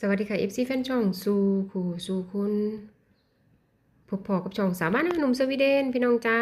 สวัสดีค่ะ FC แฟนช่องสู่คู่สู่คุณพบพอกับช่องสามารถหนุ่มสวีเดนพี่น้องจ้า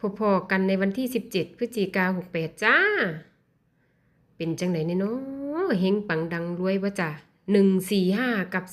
พบพอกันในวันที่ 17 พฤศจิกา68จ้า เป็นจังไหนเนี่ยเนาะเฮงปังดังรวยว่าจ้า145กับ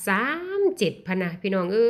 37พนะพี่น้องเอ้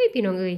ยพี่น้องเอ้ย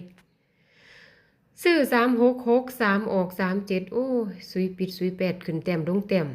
ซื้อ366 3ออก37โอ้ยสุยปิดสุยแปดขึ้นแต้มลงแต้ม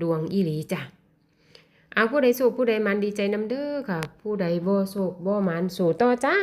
ดวงอีหลีจ้ะ เอาผู้ใดโศกผู้ใดมันดีใจนำเด้อค่ะ ผู้ใดบ่โศกบ่มันสู่ต่อจ้า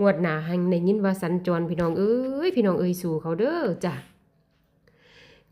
งวดหนาหังในยินว่าสัญจรพี่น้องเอ้ยพี่น้องเอ้ยสู่เขาเด้อจ้ะ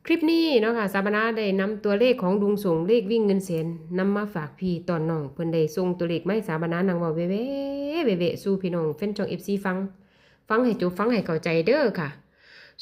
คลิปนี้เนาะค่ะสาบนาได้นำตัวเลขของดุงส่งเลขวิ่งเงินแสนนำมาฝากพี่ตอนน้องเพิ่นได้ส่งตัวเลขมาให้สาบนานางว่าเว่เว่เวเวสู่พี่น้องแฟนช่อง FC ฟัง ฟังให้จบฟังให้เข้าใจเด้อค่ะ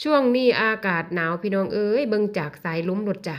ช่วงนี้อากาศหนาวพี่น้องเอ้ยเบิ่งจากสายลมรถจ้ะ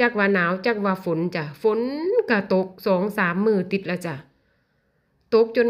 จักว่าหนาวจักว่าฝนจ้ะฝนก็ตกสองสามมือติดล้วจ้ะตกจน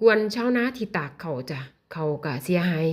กวนชาวนาที่ตากเขาจ้ะเขาก็เสียหาย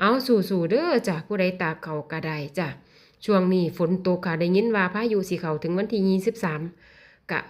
เอาสู่ๆเด้อจ้ะผู้ใดตากเขาก็ได้จ้ะช่วงนี้ฝนตกค่ะได้ยินว่าพายุสิเขาถึงวันที่ยี่สิบสามกะ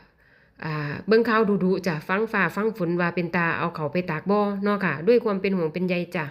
เบิ่งข่าวดูๆจ้ะฟังฟ้าฟังฝนว่าเป็นตาเอาเขาไปตากบ่เนาะค่ะ ด้วยความเป็นห่วงเป็นใยจ้ะ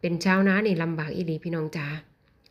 เป็นชาวนานี่ลำบากอีหลีพี่น้องจ้า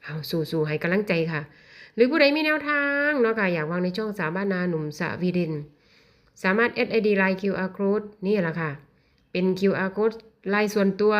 เอาสู่ๆให้กำลังใจค่ะ หรือผู้ใดมีแนวทางเนาะค่ะอยากวางในช่องสาบ้านนาหนุ่มสวีเดนสามารถ add ID line QR code นี่แหละค่ะ เป็น QR code ไลน์ส่วนตัว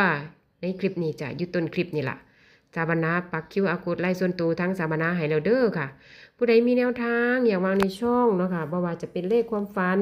ในคลิปนี้จะยู่ต้นคลิปนี่แหละสาบานาปัก QR code ไลน์ส่วนตัวทั้งสาบานาให้เราเด้อค่ะ ผู้ใดมีแนวทางอยากวางในช่องเนาะค่ะบ่ว่าจะเป็นเลขความฝัน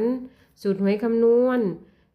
สูตรหวยคำนวณ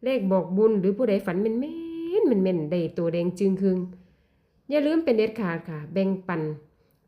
เลขบอกบุญหรือผู้ใดฝันเป็นแม่นเป็นแม่นได้ตัวแดงจึงคึงอย่าลืมเป็นเด็ดขาดค่ะ แบ่งปัน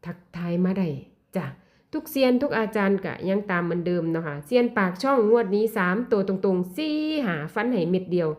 ทักทายมาได้ จ้ะทุกเซียนทุกอาจารย์กะยังตามเหมือนเดิมเนาะค่ะเซียนปากช่องงวดนี้ 3 ตัวตรงๆซี่หาฟันให้เม็ดเดียว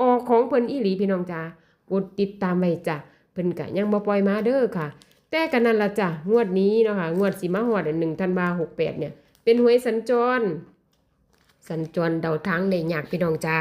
ออกของเพิ่นอีหลีพี่น้องจ้ากดติดตามไว้จ้ะเพิ่นกะยังบ่ปล่อยมาเด้อค่ะ แต่กันนั่นละจ้ะงวดนี้เนาะค่ะงวดสิมาฮอด1ธันวา68เนี่ย เป็นหวยสัญจร สัญจรเดาทางได้ยากพี่น้องจ้า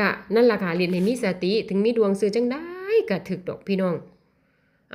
กะนั่นละค่ะเรียนให้มีสติถึงมีดวงซื้อจังได้กะถึกดอกพี่น้อง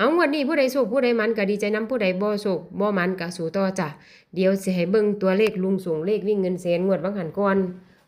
เอางวดนี้ผู้ใดโศกผู้ใดมันก็ดีใจน้ำผู้ใดบ่โศกบ่มันก็สู้ต่อจ้ะเดี๋ยวสิให้เบิ่งตัวเลขลุงส่งเลขวิ่งเงินแสนงวดวังหันก่อน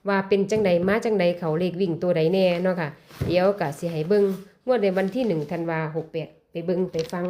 ว่าเป็นจังใดมาจังใดเขาเลขวิ่งตัวใดแน่เนาะค่ะ เดี๋ยวก็สิให้เบิ่งงวดในวันที่1ธันวาคม68ไปเบิ่งไปฟัง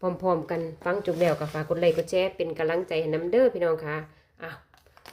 พร้อมๆกันฟังจบแล้วก็ฝากกดไลค์กดแชร์เป็นกำลังใจให้นำเด้อพี่น้องค่ะอ้าว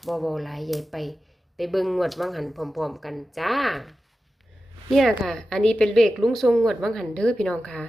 บ่บ่หลายใหญ่ไป ไปเบิ่งงวดวังหันพร้อมๆกันจ้า เนี่ยค่ะ อันนี้เป็นเลขลุงทรงงวดวังหันเด้อพี่น้องค่ะ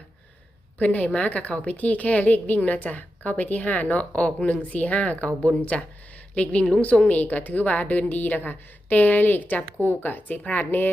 พิ่นให้มากับเขาไปที่แค่เลขวิ่งเนาะจ้ะเข้าไปที่ห้าเนาะออกหนึ่งสี่ห้าเก่าบนจ้ะเลขวิ่งลุงทรงนี่ก็ถือว่าเดินดีแล้วค่ะ แต่เลขจับคู่กะสิพลาดแน่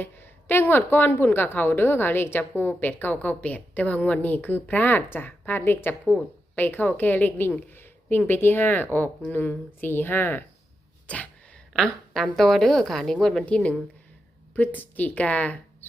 แต่งวดก้อนพุ่นกับเขาเด้อค่ะเลขจับคู่แปดเก้าเก้าแปดแต่ว่างวดนี้คือพลาดจ้ะพลาดเลขจับคู่ไปเข้าแค่เลขวิ่ง วิ่งไปที่ห้าออกหนึ่งสี่ห้าจ้ะเอาตามต่อเด้อค่ะ ในงวดวันที่หนึ่งพฤศจิกา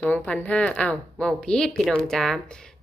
สองพันห้าอ้าวเว้าพีดพี่น้องจ้า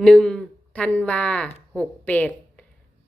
หนึ่ง ธันวาหกเปด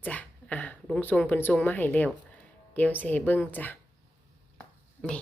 จ้ะ อะลุงทรงเพิ่นทรงมาให้แล้ว เดี๋ยวเสเบิ่งจ้ะ นี่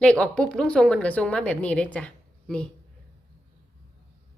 เลขออกปุ๊บลุงทรงเพิ่นก็ทรงมาแบบนี้เลยจ้ะ นี่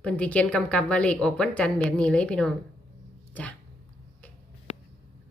เพิ่นสิเขียนกำกับว่าเลขออกวันจันทร์แบบนี้เลยพี่น้อง จ้ะ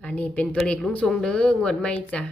อันนี้เป็นตัวเลขลุงทรงเด้องวดใหม่จ้ะ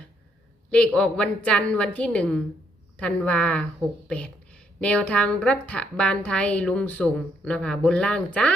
เลขออกวันจันทร์วันที่หนึ่งธันวาหกแปดแนวทางรัฐบาลไทยลุงส่งนะคะบนล่างจ้า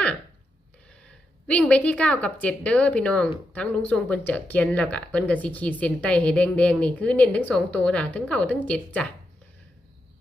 วิ่งไปที่ 9 กับ 7 เด้อพี่น้อง ทั้งลุงทรงเพิ่นจะเขียนแล้วก็เพิ่นก็สิขีดเส้นใต้ให้แดงๆนี่คือเน้นทั้งสองตัวจ้ะทั้งเก้าทั้งเจ็ดจ้ะ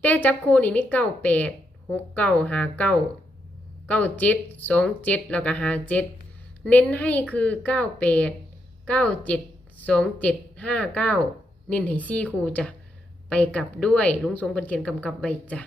แต่จับคู่นี่มีเก้าแปดหกเก้าห้าเก้าเก้าเจ็ดสองเจ็ดแล้วก็ห้าเจ็ดเน้นให้คือเก้าแปดเก้าเจ็ดสองเจ็ดห้าเก้าเน้นให้ซี่คู่จ้ะไปกลับด้วยลุงทรงเพิ่นเขียนกำกับไว้จ้ะ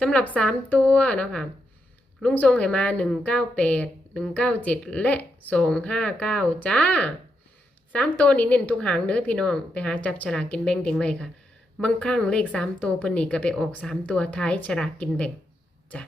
สำหรับสามตัวเนาะค่ะลุงทรงให้มาหนึ่งเก้าแปด หนึ่งเก้าเจ็ดและสองห้าเก้าจ้าสามตัวนี้เน้นทุกหางเด้อพี่น้อง ไปหาจับฉลากกินแบ่งทิ้งไว้ค่ะ บางครั้งเลขสามตัวเพนนี่ก็ไปออกสามตัวท้ายฉลากกินแบ่งจ้ะ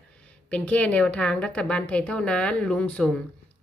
เป็นแค่แนวทางรัฐบาลไทยเท่านั้น ลุงทรง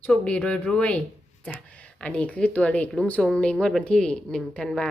โชคดีรวยๆจ้ะอันนี้คือตัวเลขลุงทรงในงวดวันที่หนึ่งธันวา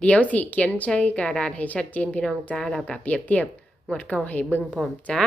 เดี๋ยวสิเขียนใช้กระดาษให้ชัดเจนพี่น้องจ้าแล้วกับเปรียบเทียบงวดเก่าให้เบิ่งพร้อมจ้า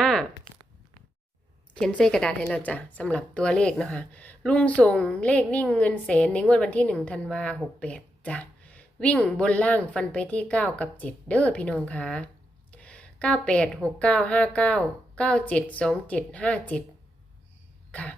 เขียนใส่กระดาษให้เราจ้ะสำหรับตัวเลขนะคะลุงส่งเลขวิ่งเงินแสนในงวดวันที่หนึ่งธันวาหกแปดจ้ะวิ่งบนล่างฟันไปที่เก้ากับเจ็ดเด้อพี่น้องคะเก้าแปดหกเก้าห้าเก้าเก้าเจ็ดสองเจ็ดห้าเจ็ดค่ะ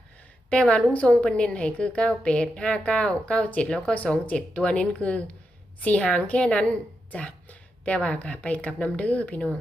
แต่ว่าลุงทรงเป็นเน้นให้คือเก้าแปดห้าเก้าเก้าเจ็ดแล้วก็สองเจ็ดตัวเน้นคือสี่หางแค่นั้นจ้ะแต่ว่าค่ะไปกับน้ำเด้อพี่น้อง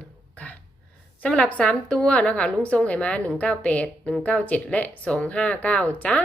สำหรับสามตัวนะคะ ลุงทรงให้มาหนึ่งเก้าแปดหนึ่งเก้าเจ็ดและสองห้าเก้าจ้า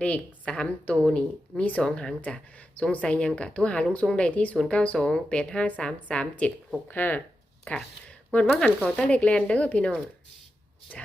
เลขสามตัวนี้มีสองหางจ้ะ สงสัยยังกะโทรหาลุงทรงได้ที่ 0 9 2 8 5 3 3 7 6 5 ค่ะหมดว่าหันเขาตะเล็กแลนเด้อพี่น้อง จ้ะ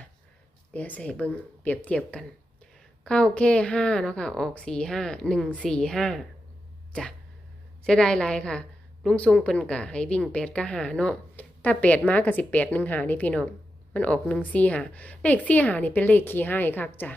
เดี๋ยวใส่เบิงเปรียบเทียบกัน เข้าแค่ห้าเนาะค่ะ ออกสี่ห้าหนึ่งสี่ห้าจ้ะเสียดายหลยค่ะ ลุงทรงเพิ่นกะให้วิ่งแปดก็หาเนาะ ถ้าแปดมากับสิบแปดหนึ่งหานี่พี่น้อง มันออกหนึ่งสี่หาเลขสี่หานี่เป็นเลขขี่ให้คักจ้ะ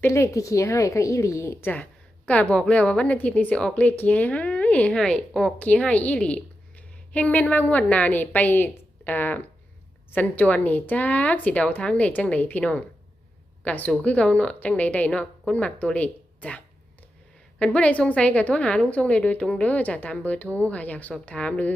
เป็นเลขที่ขี่ให้ข้างอีหลีจ้ะก็บอกแล้วว่าวันอาทิตย์นี้สิออกเลขขี้ให้ให้ให้ออกขี้ให้อีหลีเฮงแม่นว่างวดหน้านี่ไปอ่าสัญจรนี่จักสิเดาทางได้จังไดพี่น้องก็สู่คือเก่าเนาะจังไดได้เนาะคนมักตัวเลขจ้ะ คันผู้ใดสงสัยก็โทรหาลุงทรงได้โดยตรงเด้อจะตามเบอร์โทรค่ะอยากสอบถามหรือ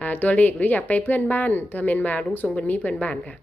อตัวเลขหรืออยากไปเพื่อนบ้านเธอแม่นมาลุงทรงเพิ่นมีเพื่อนบ้านค่ะ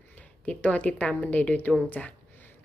ติดต่อติดตามมันได้โดยตรงจ้ะ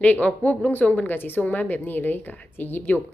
เลขออกปุ๊บลุงทรงเพิ่นก็สิส่งมาแบบนี้เลยก็สิหยิบยุก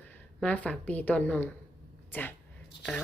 มาฝากปีตอนน้องจ้ะเอา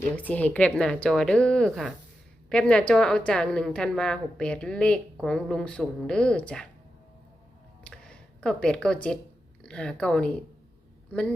เดี๋ยวสิให้แคปหน้าจอเด้อค่ะแคปหน้าจอเอาจากหนึ่งธันวาหกแปดเลขของลุงสุงเด้อจ้ะเก้าแปดเก้าเจ็ดหาเก้านี่มัน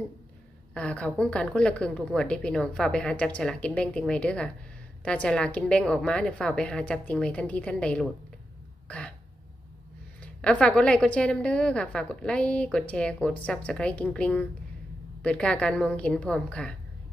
เขาโครงการคนละครึ่งทุกงวดได้พี่น้องฝากไปหาจับฉลากกินแบ่งทิ้งไว้เด้อค่ะถ้าฉลากกินแบ่งออกมาเนี่ยฝากไปหาจับทิ้งไว้ทันทีท่านใดโหลดค่ะเอาฝากกดไลค์กดแชร์น้ำเด้อค่ะ ฝากกดไลค์กดแชร์กดซับสไครต์กริ๊งๆเปิดค่าการมองเห็นพร้อมค่ะ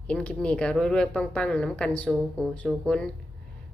เห็นคลิปนี้ก็รวยๆปังๆน้ำกันสู่หูสู่คน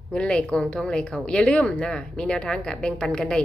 เงินไหลกองท้องไหลเขาอย่าลืมนะมีแนวทางกับแบ่งปันกันได้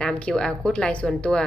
ตาม QR code ไลน์ส่วนตัว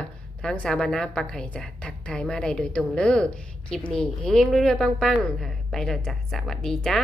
ทางสาบานาปักไห่จะทักทายมาได้โดยตรงเลยคลิปนี้เฮงๆรวยๆปังๆค่ะ ไปแล้วจ้ะสวัสดีจ้า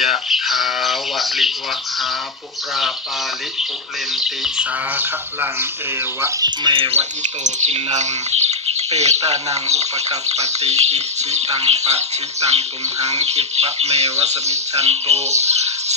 ยะถาวะลิวะหาปุราปาลิปุเรนติสาคะลังเอวะเมวะอิโตทินัง เปตานังอุปกัปปติอิชิตังปะชิตังตุมหังคิปะเมวะสมิชันโต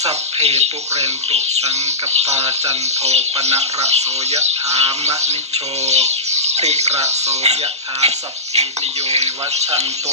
สัพเพปุเรนตุสังกปาจันโทปนะระโสยะถามะนิโชติระโสยะถาสัพพิติโยวัชันโต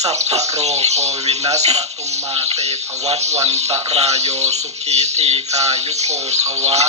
สัพพะโรโควินัสสตุมมาเตภวัตวันตรายโยสุขีทีคายุโกภวะ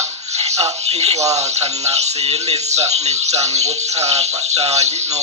อภิวาทนะสีลิสนิจจังวุธาปจายโน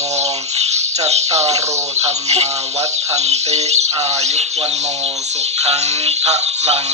จัตตารโรธรรมาวัฏันติ อายุวันโนสุขังพระลัง